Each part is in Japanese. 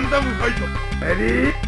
ガンダムファイト。レディー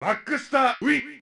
バックスターウィン